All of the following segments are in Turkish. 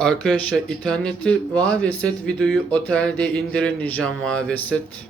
Arkadaşlar interneti Vaveset videoyu otelde indirileceğim Vaveset.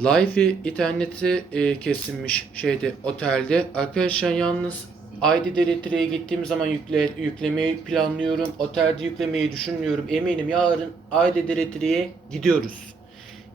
Live interneti e, kesilmiş şeyde otelde. Arkadaşlar yalnız ID Directory'e gittiğim zaman yükle, yüklemeyi planlıyorum. Otelde yüklemeyi düşünmüyorum. Eminim yarın ID Directory'e gidiyoruz.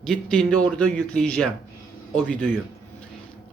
Gittiğinde orada yükleyeceğim o videoyu.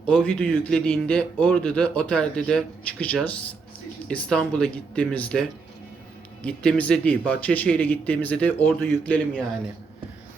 O videoyu yüklediğinde orada da otelde de çıkacağız. İstanbul'a gittiğimizde gittiğimizde değil Bahçeşehir'e gittiğimizde de orada yüklerim yani.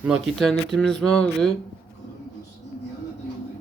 Bak internetimiz vardı.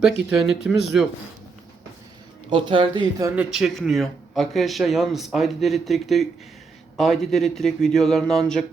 Bak internetimiz yok. Otelde internet çekmiyor. Arkadaşlar yalnız ID Elektrik'te ID Elektrik videolarını ancak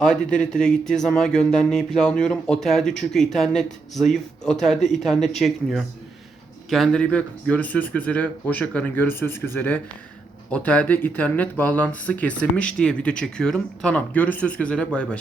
ID Elektrik'e gittiği zaman göndermeyi planlıyorum. Otelde çünkü internet zayıf. Otelde internet çekmiyor. Kendileri bir görüşürüz üzere. Hoşça kalın. Görüşürüz üzere. Otelde internet bağlantısı kesilmiş diye video çekiyorum. Tamam. Görüşürüz üzere. Bay bay.